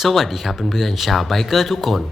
สวัสดีครับเพื่อนๆชาวไบเกอร์ทุกคน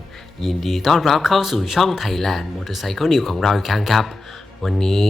ยินดีต้อนรับเข้าสู่ช่อง Thailand Motorcycle News ของเราอีกครั้งครับ วันนี้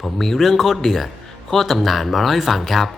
ผมมีเรื่องโคตรเดือด โคตรตำนานมาเล่าให้ฟังครับ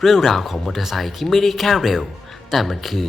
เรื่องราวของมอเตอร์ไซค์ที่ไม่ได้แค่เร็ว แต่มันคือ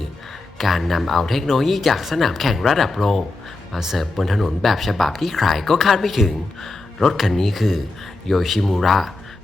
การนำเอาเทคโนโลยีจากสนามแข่งระดับโลก มาเสิร์ฟบนถนนแบบฉบับที่ใครก็คาดไม่ถึง รถคันนี้คือโยชิมุระ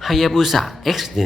ฮายาบุสะ X1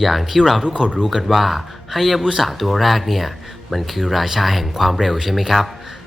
อย่างที่เราทุกคนรู้กันว่าฮายาบุสะตัวแรกเนี่ย มันคือราชาแห่งความเร็วใช่ไหมครับ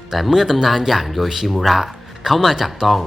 แต่เมื่อตำนานอย่างโยชิมุระเขามาจับต้อง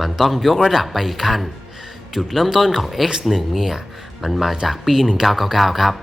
มันต้องยกระดับไปอีกขั้น จุดเริ่มต้นของ X1 เนี่ยมันมาจากปี 1999 ครับ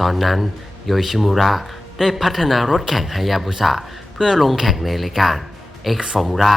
ตอนนั้นโยชิมุระได้พัฒนารถแข่งฮายาบุสะเพื่อลงแข่งในรายการ X Formula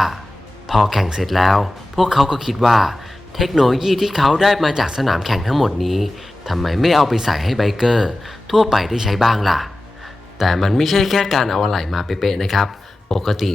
พอแข่งเสร็จแล้ว พวกเขาก็คิดว่า เทคโนโลยีที่เขาได้มาจากสนามแข่งทั้งหมดนี้ทำไมไม่เอาไปใส่ให้ไบเกอร์ ทั่วไปได้ใช้บ้างล่ะ แต่มันไม่ใช่แค่การเอาอะไหล่มาเป๊ะๆนะครับ ปกติ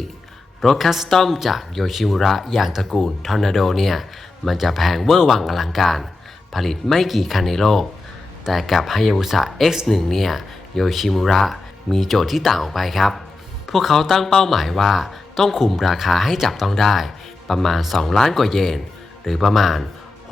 รถคัสตอมจากโยชิมุระอย่างตระกูลทอร์นาโดเนี่ย มันจะแพงเวอร์วังอลังการ ผลิตไม่กี่คันในโลก แต่กับฮายาบุสะ X1 เนี่ยโยชิมุระมีโจทย์ที่ต่างออกไปครับ พวกเขาตั้งเป้าหมายว่าต้องคุมราคาให้จับต้องได้ ประมาณ 2 ล้านกว่าเยน หรือประมาณ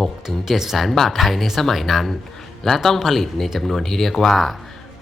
6-7 แสนบาทไทยในสมัยนั้น และต้องผลิตในจำนวนที่เรียกว่า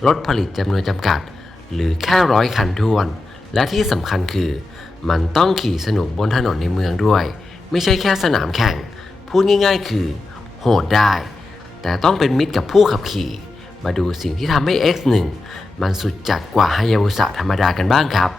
รถผลิตจำนวนจำกัด หรือแค่ร้อยคันท้วน และที่สำคัญคือ มันต้องขี่สนุกบนถนนในเมืองด้วย ไม่ใช่แค่สนามแข่ง พูดง่าย ๆ คือ โหดได้ แต่ต้องเป็นมิตรกับผู้ขับขี่ มาดูสิ่งที่ทำให้ X1 มันสุดจัดกว่าฮายาบุสะธรรมดากันบ้างครับ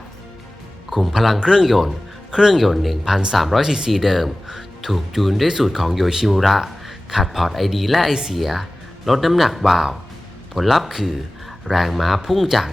ขุมพลังเครื่องยนต์ เครื่องยนต์1,300ซีซีเดิม ถูกจูนด้วยสูตรของโยชิมุระขัดพอร์ตไอดีและไอเสีย ลดน้ำหนักวาว ผลลัพธ์คือ แรงม้าพุ่งจาก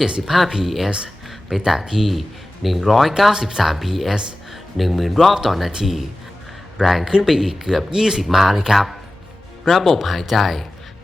175 PS ไปแตะที่ 193 PS 10,000 รอบต่อนาที แรงขึ้นไปอีกเกือบ 20 ม้าเลยครับ ระบบหายใจ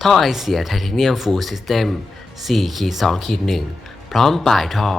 ท่อไอเสียไทเทเนียมฟูลซิสเต็ม4ขีด2ขีด1พร้อมปลายท่อ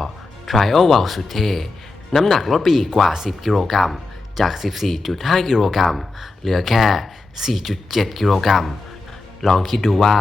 Trial w a l สุดเท่น้ำหนักลดไปอีกกว่า 10 กิโลกรัม จาก 14.5 กิโลกรัม เหลือแค่ 4.7 กิโลกรัม ลองคิดดูว่า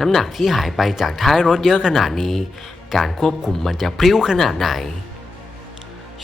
น้ำหนักที่หายไปจากท้ายรถเยอะขนาดนี้ การควบคุมมันจะพริ้วขนาดไหน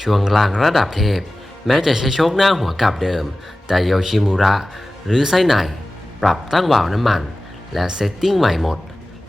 ช่วงล่างระดับเทพ แม้จะใช้โชคหน้าหัวกลับเดิม แต่โยชิมุระหรือไส้ในปรับตั้งวาล์วน้ำมัน และเซตติ้งใหม่หมด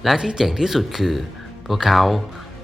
และที่เจ๋งที่สุดคือ พวกเขา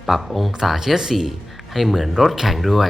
ปรับองศาเชสสีให้เหมือนรถแข่งด้วย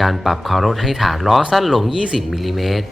การปรับคอรถให้ฐานล้อสั้นลง 20มิลลิเมตร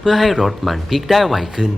เพื่อให้รถมันพลิกได้ไวขึ้น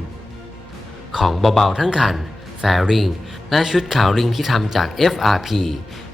ของเบาๆทั้งคัน แฟริง และชุดขาวริงที่ทำจาก FRP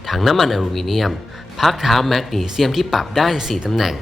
ถังน้ำมันอลูมิเนียม พักเท้าแมกนีเซียมที่ปรับได้ 4 ตำแหน่ง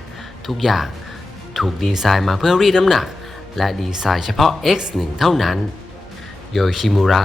ทุกอย่างถูกดีไซน์มาเพื่อรีดน้ำหนัก และดีไซน์เฉพาะ X1 เท่านั้น โยชิมุระ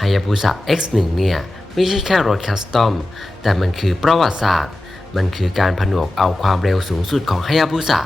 ฮายาบุสะ X1 เนี่ยไม่ใช่แค่รถคัสตอม แต่มันคือประวัติศาสตร์ มันคือการผนวกเอาความเร็วสูงสุดของฮายาบุสะ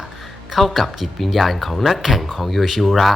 เข้ากับจิตวิญญาณของนักแข่งของโยชิมุระ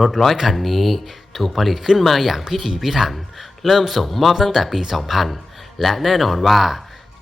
รถร้อยคันนี้ถูกผลิตขึ้นมาอย่างพิถีพิถัน เริ่มส่งมอบตั้งแต่ปี 2000 และแน่นอนว่า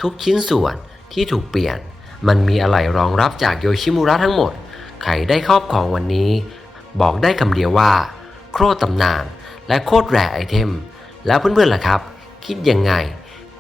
ทุกชิ้นส่วนที่ถูกเปลี่ยน มันมีอะไรรองรับจากโยชิมุระทั้งหมด ใครได้ครอบครองวันนี้ บอกได้คำเดียวว่า โคตรตำนาน และโคตรแรไอเทม แล้วเพื่อนๆล่ะครับ คิดยังไง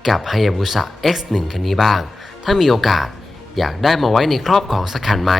กับ Hayabusa X1 คันนี้บ้าง ถ้ามีโอกาสอยากได้มาไว้ในครอบครองสักคันไหม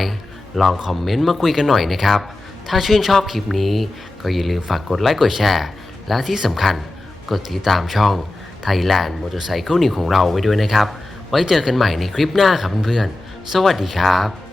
ลองคอมเมนต์มาคุยกันหน่อยนะครับ ถ้าชื่นชอบคลิปนี้ ก็อย่าลืมฝากกดไลค์กดแชร์ และที่สำคัญกดติดตามช่อง Thailand Motorcycle News ของเราไว้ด้วยนะครับ ไว้เจอกันใหม่ในคลิปหน้าครับเพื่อนๆ สวัสดีครับ